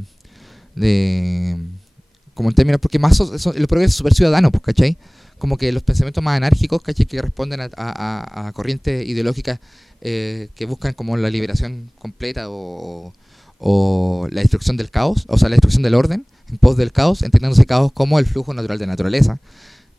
como en términos, porque más son, los progresos super ciudadanos, pues, ¿cachai? Como que los pensamientos más anárquicos, ¿cachai? Que responden a, a, corrientes ideológicas eh, que buscan como la liberación completa o, o, la destrucción del caos, o sea, la destrucción del orden en pos del caos, entendiéndose caos como el flujo natural de naturaleza.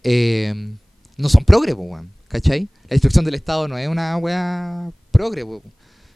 Eh, no son progre, pues, ¿cachai? La destrucción del Estado no es una weá progre,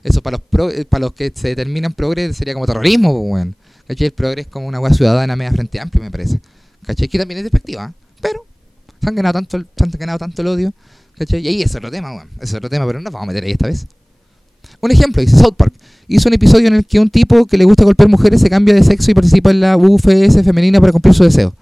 Eso para los, eh, para los que se determinan progre sería como terrorismo, pues, weón. ¿Cachai? El progreso es como una hueá ciudadana media frente amplia, me parece. ¿Cachai? Que también es despectiva, pero se han ganado tanto se han ganado tanto el odio. ¿Cachai? Y ahí es otro tema, weón. Es otro tema, pero no nos vamos a meter ahí esta vez. Un ejemplo, dice South Park. Hizo un episodio en el que un tipo que le gusta golpear mujeres se cambia de sexo y participa en la UFS femenina para cumplir su deseo.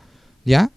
¿Ya?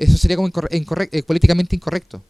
Eso sería como eh, políticamente incorrecto.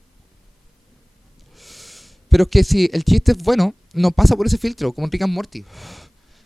Pero es que si el chiste es bueno, no pasa por ese filtro, como Rick and Morty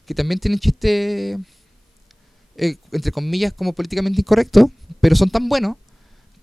que también tienen chistes, eh, entre comillas, como políticamente incorrectos, pero son tan buenos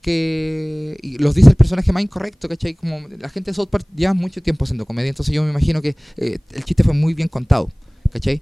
que los dice el personaje más incorrecto, ¿cachai? Como la gente de South Park lleva mucho tiempo haciendo comedia, entonces yo me imagino que eh, el chiste fue muy bien contado, ¿cachai?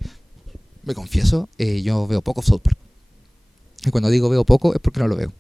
Me confieso, eh, yo veo poco South Park. Y cuando digo veo poco es porque no lo veo.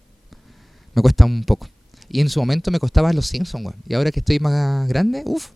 Me cuesta un poco. Y en su momento me costaba Los Simpsons, güey. Y ahora que estoy más grande, uff,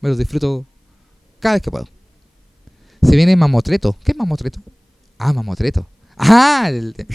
me los disfruto cada vez que puedo. Se viene Mamotreto. ¿Qué es Mamotreto? Ah, Mamotreto. Ah, de,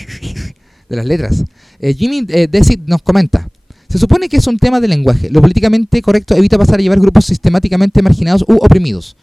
las letras. Eh, Jimmy eh, nos comenta. Se supone que es un tema de lenguaje. Lo políticamente correcto evita pasar a llevar grupos sistemáticamente marginados u oprimidos.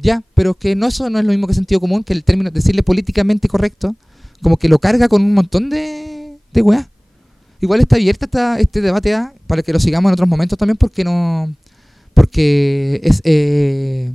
Ya, pero que no eso no es lo mismo que sentido común, que el término decirle políticamente correcto, como que lo carga con un montón de, de. Igual está abierta esta, este debate para que lo sigamos en otros momentos también, porque no. Porque es, eh,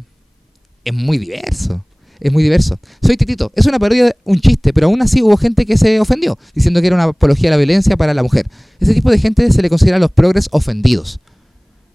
es muy diverso. Es muy diverso. Soy Titito. Es una parodia, un chiste, pero aún así hubo gente que se ofendió, diciendo que era una apología a la violencia para la mujer. Ese tipo de gente se le considera los progres ofendidos.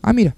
Ah, mira.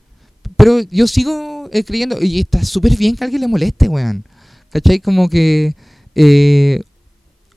Pero yo sigo eh, creyendo, y está súper bien que alguien le moleste, weón. ¿Cachai? Como que. Eh,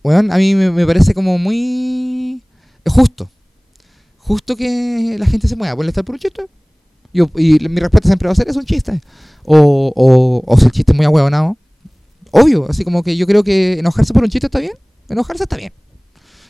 weón, a mí me parece como muy. justo justo que la gente se mueva por estar por un chiste. Yo, y mi respuesta siempre va a ser, es un chiste. O, o, o si el chiste es muy ahueonado, obvio, así como que yo creo que enojarse por un chiste está bien, enojarse está bien.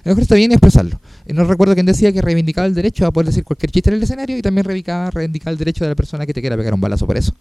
Enojarse está bien y expresarlo. No recuerdo quién decía que reivindicaba el derecho a poder decir cualquier chiste en el escenario y también reivindicaba, el derecho de la persona que te quiera pegar un balazo por eso.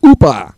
¡Upa!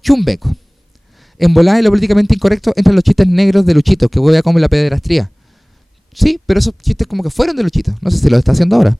Chumbeco. En volada y lo políticamente incorrecto entran los chistes negros de Luchito, que huele como la pederastría. Sí, pero esos chistes como que fueron de Luchito. No sé si lo está haciendo ahora.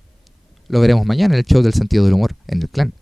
Lo veremos mañana en el show del sentido del humor, en el clan.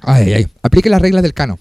Ay, ay. Aplique las reglas del cano.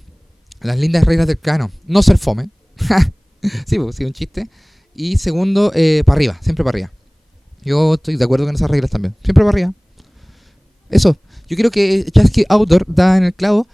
Las lindas reglas del cano. No ser fome. sí, pues, sí, un chiste. Y segundo, eh, para arriba, siempre para arriba. Yo estoy de acuerdo con esas reglas también. Siempre para arriba. Eso. Yo creo que Chasky Outdoor da en el clavo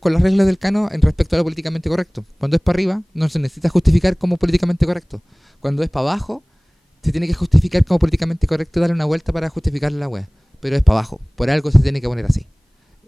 con las reglas del cano en respecto a lo políticamente correcto. Cuando es para arriba, no se necesita justificar como políticamente correcto. Cuando es para abajo, se tiene que justificar como políticamente correcto darle una vuelta para justificar la web. Pero es para abajo. Por algo se tiene que poner así.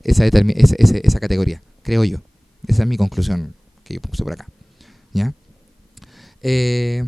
Esa, esa, esa, esa categoría, creo yo. Esa es mi conclusión que yo puse por acá. ¿Ya? Eh,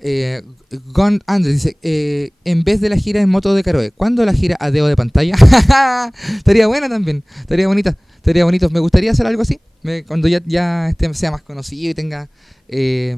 eh, Gon Andres dice, eh, en vez de la gira en moto de Caroe, ¿cuándo la gira a dedo de pantalla? estaría buena también, estaría bonita, estaría bonito. Me gustaría hacer algo así, cuando ya, ya este sea más conocido y tenga eh,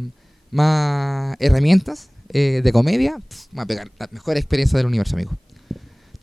más herramientas eh, de comedia, va a pegar la mejor experiencia del universo, amigo.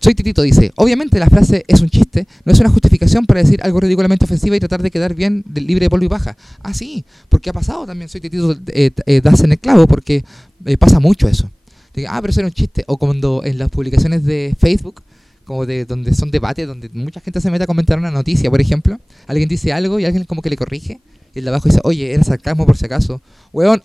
Soy Titito dice, obviamente la frase es un chiste, no es una justificación para decir algo ridículamente ofensivo y tratar de quedar bien de, libre de polvo y paja. Ah, sí, porque ha pasado también, Soy Titito, eh, eh, das en el clavo, porque eh, pasa mucho eso. De, ah, pero eso era un chiste. O cuando en las publicaciones de Facebook, como de donde son debates, donde mucha gente se mete a comentar una noticia, por ejemplo, alguien dice algo y alguien como que le corrige, el de abajo dice, oye, era sarcasmo por si acaso. Weón,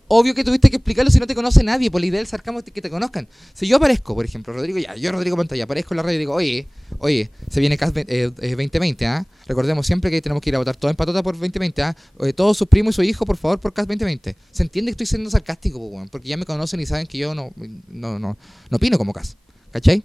obvio que tuviste que explicarlo si no te conoce nadie, por la idea del sarcasmo es que te conozcan. Si yo aparezco, por ejemplo, Rodrigo, ya, yo Rodrigo Pantalla, aparezco en la radio y digo, oye, oye, se viene CAS eh, 2020, ¿ah? Recordemos siempre que tenemos que ir a votar todo en patota por 2020, ¿ah? Eh, todos sus primos y su hijo, por favor, por CAS 2020. Se entiende que estoy siendo sarcástico, weón, porque ya me conocen y saben que yo no, no, no, no opino como CAS, ¿cachai?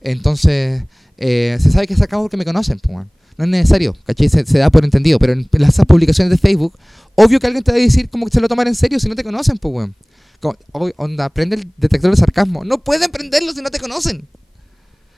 Entonces, eh, se sabe que es sarcasmo porque me conocen, pues, weón. No es necesario, ¿cachai? Se, da por entendido. Pero en las publicaciones de Facebook, obvio que alguien te va a decir como que se lo tomar en serio si no te conocen, pues, weón. Onda, prende el detector de sarcasmo. No pueden prenderlo si no te conocen.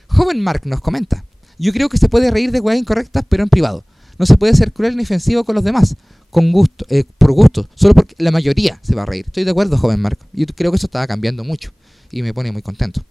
Joven Mark nos comenta. Yo creo que se puede reír de weas incorrectas, pero en privado. No se puede ser cruel ni ofensivo con los demás. Con gusto, eh, por gusto. Solo porque la mayoría se va a reír. Estoy de acuerdo, joven Mark. Yo creo que eso está cambiando mucho. Y me pone muy contento.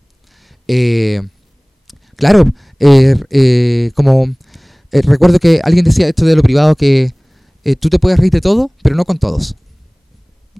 Eh, claro, eh como eh, recuerdo que alguien decía esto de lo privado que eh, tú te puedes reír de todo, pero no con todos.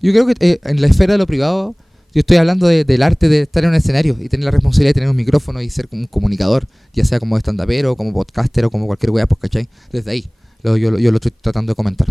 Yo creo que eh, en la esfera de lo privado, yo estoy hablando de, del arte de estar en un escenario y tener la responsabilidad de tener un micrófono y ser un comunicador, ya sea como estandapero, como podcaster o como cualquier weá, pues, ¿cachai? Desde ahí, lo, yo, yo, lo estoy tratando de comentar.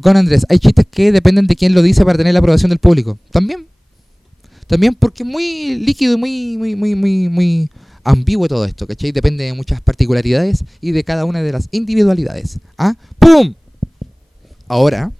Con Andrés, hay chistes que dependen de quién lo dice para tener la aprobación del público. También. También porque es muy líquido y muy, muy, muy, muy, muy ambiguo todo esto, ¿cachai? Depende de muchas particularidades y de cada una de las individualidades. ¿Ah? ¡Pum! Ahora,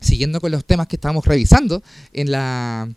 siguiendo con los temas que estábamos revisando en la...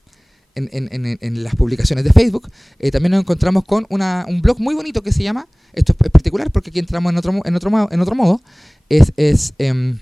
En, en, las publicaciones de Facebook, eh, también nos encontramos con una, un blog muy bonito que se llama, esto es particular porque aquí entramos en otro, en otro, en otro modo, es, eh,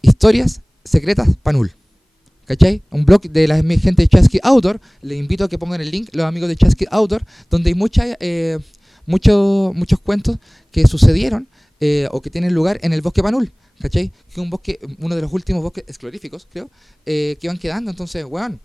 Historias Secretas Panul. ¿Cachai? Un blog de la gente de Chasky Outdoor. Le invito a que pongan el link, los amigos de Chasky Outdoor, donde hay mucha, eh, mucho, muchos cuentos que sucedieron eh, o que tienen lugar en el bosque Panul. ¿Cachai? Que un bosque, uno de los últimos bosques escloríficos, creo, eh, que van quedando. Entonces, weón.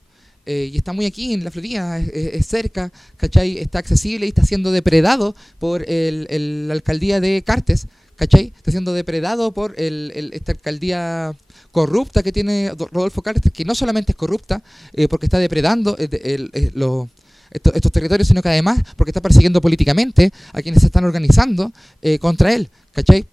Eh, y está muy aquí en la Florida, es, es, cerca, ¿cachai? Está accesible y está siendo depredado por el, el, la alcaldía de Cartes, ¿cachai? Está siendo depredado por esta alcaldía corrupta que tiene Rodolfo Carter, que no solamente es corrupta, eh, porque está depredando eh, estos, territorios, sino que además porque está persiguiendo políticamente a quienes se están organizando eh, contra él, ¿cachai?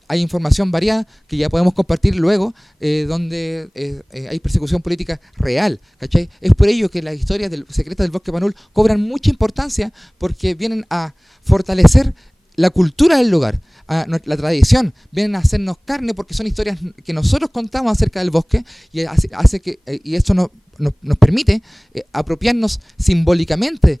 hay información variada que ya podemos compartir luego, donde hay persecución política real, ¿cachai? Es por ello que las historias del, secretas del Bosque Panul cobran mucha importancia porque vienen a fortalecer la cultura del lugar, la tradición, vienen a hacernos carne porque son historias que nosotros contamos acerca del bosque y hace, que eh, y esto nos, nos, permite eh, apropiarnos simbólicamente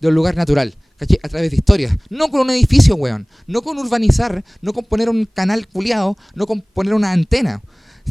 de un lugar natural, a través de historias, no con un edificio, weón, no con urbanizar, no con poner un canal culiado, no con poner una antena,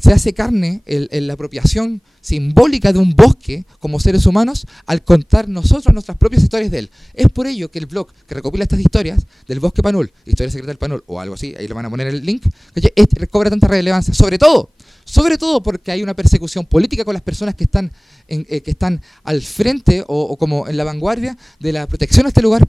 se hace carne el, la apropiación simbólica de un bosque como seres humanos al contar nosotros nuestras propias historias de él. Es por ello que el blog que recopila estas historias del bosque Panul, Historia Secreta del Panul o algo así, ahí le van a poner el link, este recobra tanta relevancia. Sobre todo, sobre todo porque hay una persecución política con las personas que están, eh, que están al frente o, como en la vanguardia de la protección de este lugar.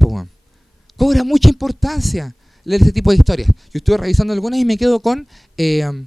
Cobra mucha importancia leer este tipo de historias. Yo estuve revisando algunas y me quedo con... Eh,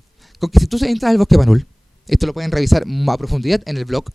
que si tú entras al bosque Panul, esto lo pueden revisar a profundidad en el blog,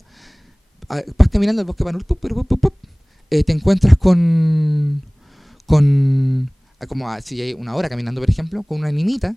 ah, vas caminando al bosque Panul, eh, te encuentras con, con ah, como si hay una hora caminando, por ejemplo, con una nimita,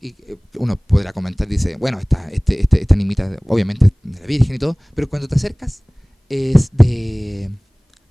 y eh, uno podrá comentar, dice, bueno, esta, este, este, esta nimita obviamente de la Virgen y todo, pero cuando te acercas es de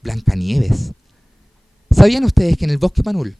Blancanieves. ¿Sabían ustedes que en el bosque Panul,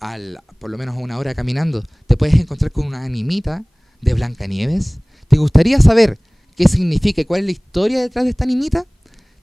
al, por lo menos a una hora caminando, te puedes encontrar con una animita de Blancanieves? ¿Te gustaría saber qué significa y cuál es la historia detrás de esta niñita?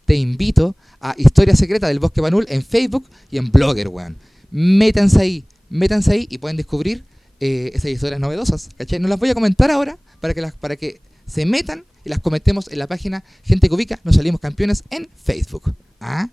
Te invito a Historia Secreta del Bosque Banul en Facebook y en Blogger, weón. Métanse ahí, métanse ahí y pueden descubrir eh, esas historias novedosas, ¿cachai? No las voy a comentar ahora para que, para que se metan y las comentemos en la página Gente Cubica, nos salimos campeones en Facebook. ¿Ah?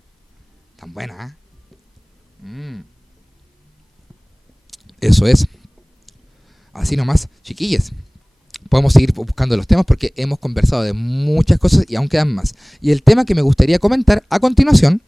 Tan buena, ¿ah? Mm. Eso es. Así nomás, chiquillas podemos seguir buscando los temas porque hemos conversado de muchas cosas y aún quedan más. Y el tema que me gustaría comentar a continuación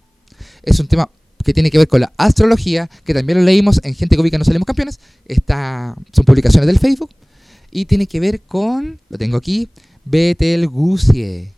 es un tema que tiene que ver con la astrología, que también lo leímos en Gente Cómica No Salimos Campeones. Está, son publicaciones del Facebook. Y tiene que ver con, lo tengo aquí, Betelgeuse.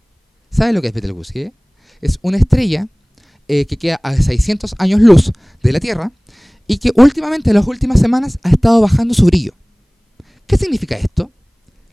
¿Sabes lo que es Betelgeuse? Es una estrella eh, que queda a 600 años luz de la Tierra y que últimamente, en las últimas semanas, ha estado bajando su brillo. ¿Qué significa esto?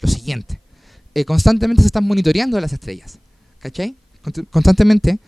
Lo siguiente. Eh, constantemente se están monitoreando las estrellas. ¿Cachai? Constantemente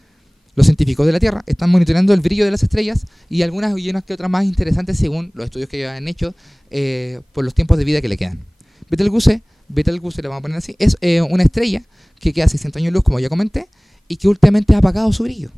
los científicos de la Tierra están monitoreando el brillo de las estrellas y algunas y unas que otras más interesantes según los estudios que ya han hecho eh, por los tiempos de vida que le quedan. Betelgeuse, Betelgeuse le vamos a poner así, es eh, una estrella que queda 600 años luz, como ya comenté, y que últimamente ha apagado su brillo.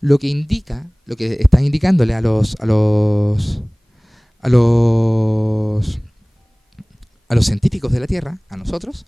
Lo que indica, lo que están indicándole a los, a los, a los a los científicos de la Tierra, a nosotros,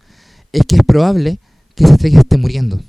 es que es probable que esa estrella esté muriendo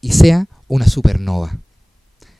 y sea una supernova.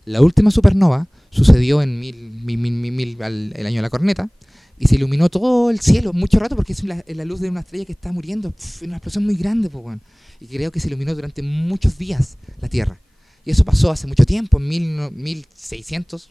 La última supernova sucedió en el año de la corneta y se iluminó todo el cielo mucho rato porque es la, luz de una estrella que está muriendo, una explosión muy grande, y creo que se iluminó durante muchos días la Tierra. Y eso pasó hace mucho tiempo, en mil, 1600,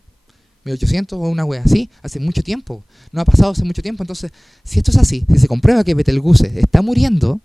1800 o una wea así, hace mucho tiempo. No ha pasado hace mucho tiempo. Entonces, si esto es así, si se comprueba que Betelgeuse está muriendo,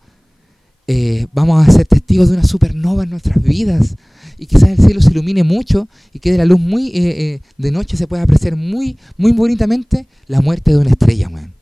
eh, vamos a ser testigos de una supernova en nuestras vidas. Y quizás el cielo se ilumine mucho y quede la luz muy eh, eh, de noche, se pueda apreciar muy, muy bonitamente la muerte de una estrella, weón.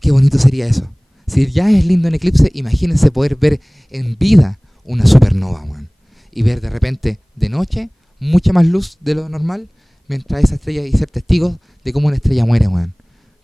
Qué bonito sería eso. Si ya es lindo en eclipse, imagínense poder ver en vida una supernova, weón. Y ver de repente de noche mucha más luz de lo normal mientras esa estrella y ser testigos de cómo una estrella muere, weón.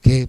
Qué,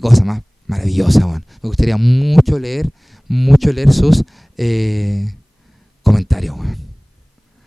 cosa más maravillosa, weón. Me gustaría mucho leer, mucho leer sus eh, comentarios.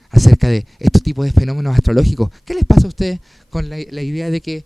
Acerca de estos tipos de fenómenos astrológicos. ¿Qué les pasa a ustedes con la, idea de que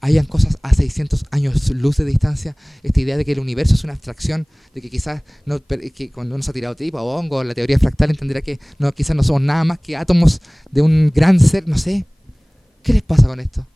hayan cosas a 600 años luz de distancia, esta idea de que el universo es una abstracción, de que quizás no, que cuando uno se ha tirado tipo o hongo, la teoría fractal entenderá que no, quizás no somos nada más que átomos de un gran ser, no sé, ¿Qué les pasa con esto?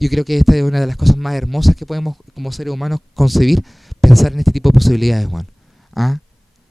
Yo creo que esta es una de las cosas más hermosas que podemos como seres humanos concebir, pensar en este tipo de posibilidades, Juan. ¿Ah?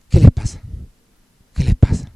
¿Qué les pasa? ¿Qué les pasa?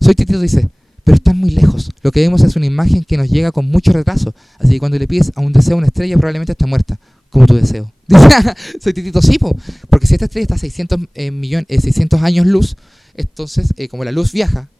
Soy Titito dice, pero están muy lejos. Lo que vemos es una imagen que nos llega con mucho retraso. Así que cuando le pides a un deseo una estrella, probablemente está muerta, como tu deseo. Soy Titito Sipo, porque si esta estrella está a 600, eh, millones, 600 años luz, entonces, eh, como la luz viaja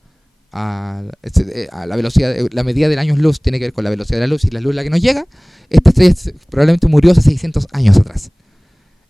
este, a, la velocidad, la medida del año luz tiene que ver con la velocidad de la luz y la luz la que nos llega, esta estrella probablemente murió hace 600 años atrás.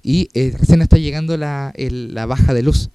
Y eh, recién está llegando la, la, baja de luz,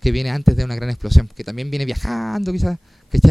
que viene antes de una gran explosión, que también viene viajando quizás.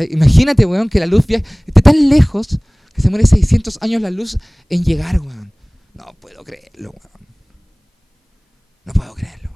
Imagínate, weón, que la luz viaja, esté tan lejos que se muere 600 años la luz en llegar, weón. No puedo creerlo, weón. No puedo creerlo.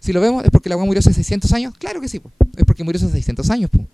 Si lo vemos, ¿es porque la agua murió hace 600 años? Claro que sí, pues, es porque murió hace 600 años. Pues.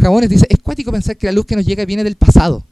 Jabones dice, es cuático pensar que la luz que nos llega viene del pasado.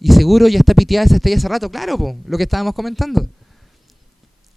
Y seguro ya está piteada esa estrella hace rato, claro, pues, lo que estábamos comentando.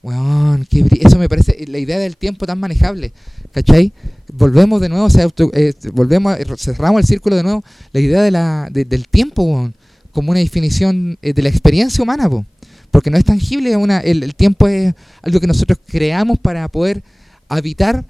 Weón, eso me parece la idea del tiempo tan manejable, ¿cachai? Volvemos de nuevo, o sea, eh, volvemos, cerramos el círculo de nuevo, la idea del tiempo, como una definición eh, de la experiencia humana, pues porque no es tangible, el, tiempo es algo que nosotros creamos para poder habitar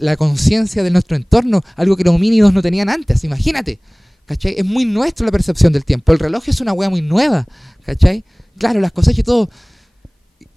la conciencia de nuestro entorno, algo que los homínidos no tenían antes, imagínate. ¿Cachai? Es muy nuestro la percepción del tiempo. El reloj es una hueá muy nueva, ¿cachai? Claro, las cosas y todo.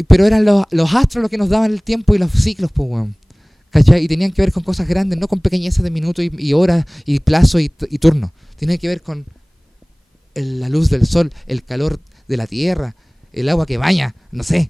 Pero eran los, astros los que nos daban el tiempo y los ciclos, pues, weón. ¿Cachai? Y tenían que ver con cosas grandes, no con pequeñezas de minutos y, horas y plazo y, y turno. Tenían que ver con la luz del sol, el calor de la tierra, el agua que baña, no sé.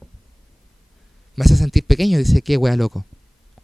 Me hace sentir pequeño, dice, qué wea loco.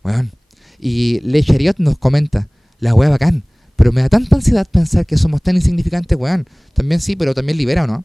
Weón. Y Le nos comenta, la wea bacán, pero me da tanta ansiedad pensar que somos tan insignificantes, weón. También sí, pero también libera, ¿o no?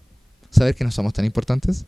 Saber que no somos tan importantes.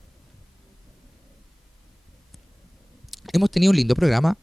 Hemos tenido un lindo programa,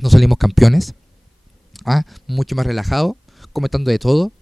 nos salimos campeones, ¿ah? mucho más relajado, comentando de todo.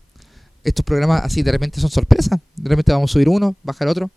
Estos programas así de repente son sorpresas, de repente vamos a subir uno, bajar otro.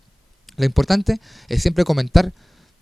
Lo importante es siempre comentar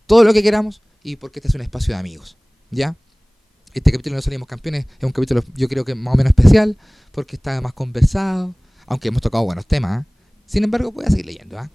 todo lo que queramos y porque este es un espacio de amigos. ¿Ya? Este capítulo no salimos campeones es un capítulo yo creo que más o menos especial porque está más conversado, aunque hemos tocado buenos temas. ¿ah? Sin embargo, voy a seguir leyendo. ¿ah?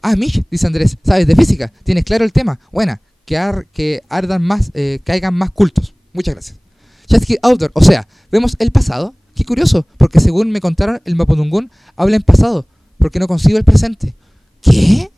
ah, Mish, dice Andrés, sabes de física, tienes claro el tema. Buena, que, que ardan más, eh, caigan más cultos. Muchas gracias. Chesky Outdoor, o sea, vemos el pasado. Qué curioso, porque según me contaron, el Mapudungun habla en pasado, porque no consigo el presente. ¿Qué?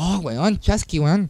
Oh, weón, Chasky, weón.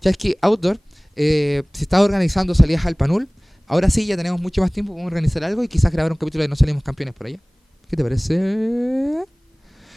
Chasky Outdoor. Eh, se está organizando salidas al Panul. Ahora sí, ya tenemos mucho más tiempo para organizar algo y quizás grabar un capítulo de No Salimos Campeones por allá. ¿Qué te parece?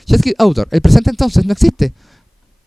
Chasky Outdoor. El presente entonces no existe.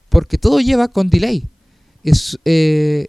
Porque todo lleva con delay. Es, eh,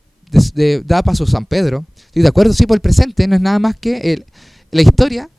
da paso San Pedro. De acuerdo, sí, por el presente no es nada más que la historia.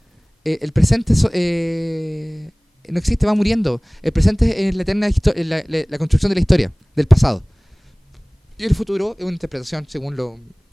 Eh, el presente eh, no existe, va muriendo. El presente es la eterna la, la, construcción de la historia, del pasado. Y el futuro es una interpretación según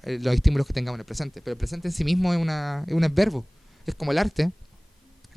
eh, los estímulos que tengamos en el presente. Pero el presente en sí mismo es, una, es un verbo. Es como el arte,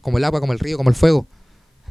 como el agua, como el río, como el fuego,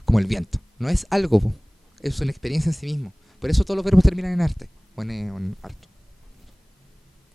como el viento. No es algo, es una experiencia en sí mismo. Por eso todos los verbos terminan en arte o en, en.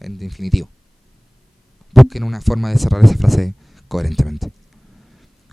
En definitivo. Busquen una forma de cerrar esa frase coherentemente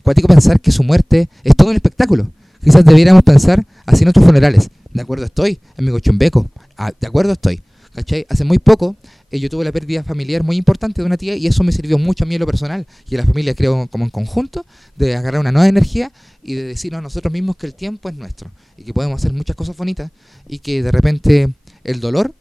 cuático pensar que su muerte es todo un espectáculo. Quizás debiéramos pensar así en nuestros funerales. De acuerdo estoy, amigo Chumbeco. Ah, de acuerdo estoy. ¿Cachai? Hace muy poco eh, yo tuve la pérdida familiar muy importante de una tía y eso me sirvió mucho a mí en lo personal y a la familia creo como en conjunto de agarrar una nueva energía y de decirnos a nosotros mismos que el tiempo es nuestro y que podemos hacer muchas cosas bonitas y que de repente el dolor,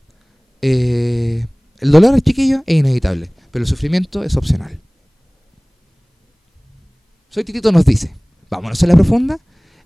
eh, el dolor chiquillo es inevitable, pero el sufrimiento es opcional. Soy Titito nos dice, vámonos a la profunda,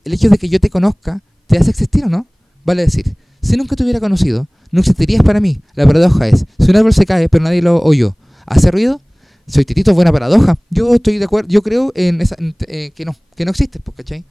el hecho de que yo te conozca te hace existir o no. Vale decir, si nunca te hubiera conocido, no existirías para mí. La paradoja es, si un árbol se cae pero nadie lo oyó, ¿hace ruido? Soy Titito, buena paradoja. Yo estoy de acuerdo, yo creo en esa, eh, que no, que no existe, pues, ¿cachai?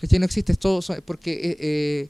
¿Cachai? No existe, todo, porque eh, eh,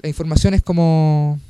la información es como...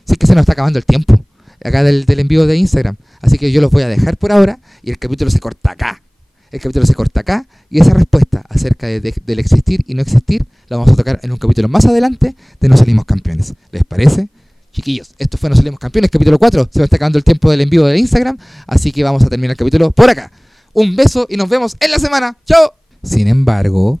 Sí que se nos está acabando el tiempo, acá del, del envío de Instagram. Así que yo los voy a dejar por ahora y el capítulo se corta acá. El capítulo se corta acá y esa respuesta acerca del existir y no existir la vamos a tocar en un capítulo más adelante de No Salimos Campeones. ¿Les parece? Chiquillos, esto fue No Salimos Campeones, capítulo 4. Se me está acabando el tiempo del envío de Instagram, así que vamos a terminar el capítulo por acá. Un beso y nos vemos en la semana. ¡Chao! Sin embargo,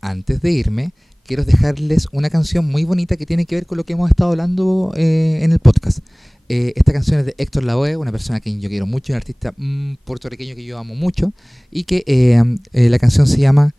antes de irme, quiero dejarles una canción muy bonita que tiene que ver con lo que hemos estado hablando eh, en el podcast. Eh, esta canción es de Héctor Lavoe, una persona que yo quiero mucho, un artista mm, puertorriqueño que yo amo mucho, y que eh, la canción se llama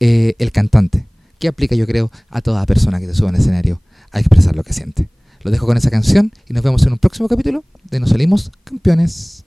El Cantante, que aplica yo creo a toda persona que se suba al escenario a expresar lo que siente. Lo dejo con esa canción y nos vemos en un próximo capítulo de Nos Salimos Campeones.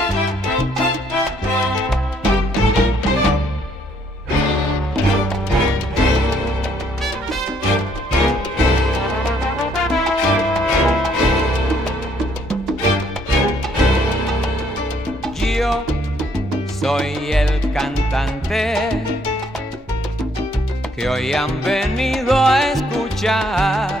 Han venido a escuchar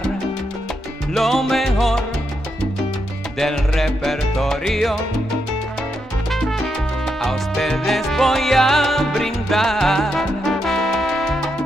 lo mejor del repertorio. A ustedes voy a brindar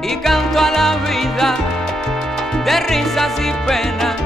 y canto a la vida de risas y penas,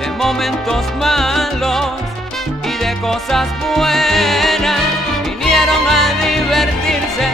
de momentos malos y de cosas buenas a divertirse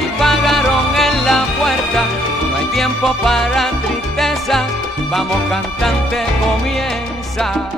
y pagaron en la puerta. Hay tiempo para tristeza, vamos cantante, comienza.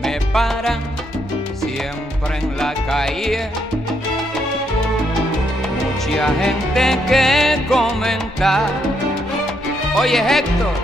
Me paran siempre en la calle. Mucha gente que comentar Oye Héctor,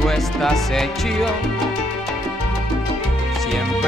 tú estás hecho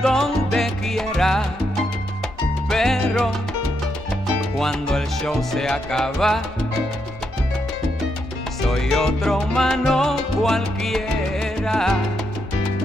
Donde quiera, pero cuando el show se acaba, soy otro humano cualquiera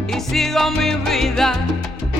y sigo mi vida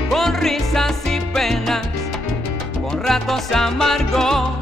con risas y penas, con ratos amargos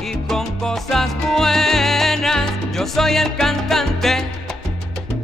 y con cosas buenas. Yo soy el cantante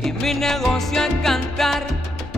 y mi negocio es cantar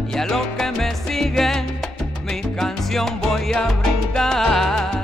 y a lo que me siguen mi canción voy a brindar.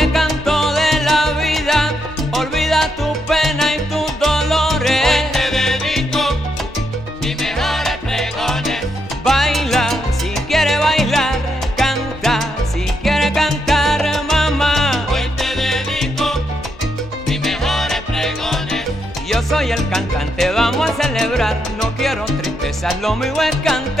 Lo mío es cantar, cantar.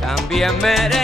también merezco.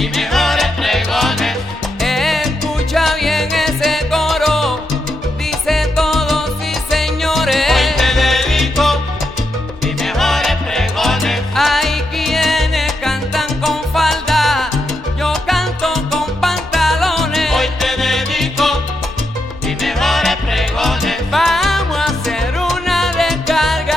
Give me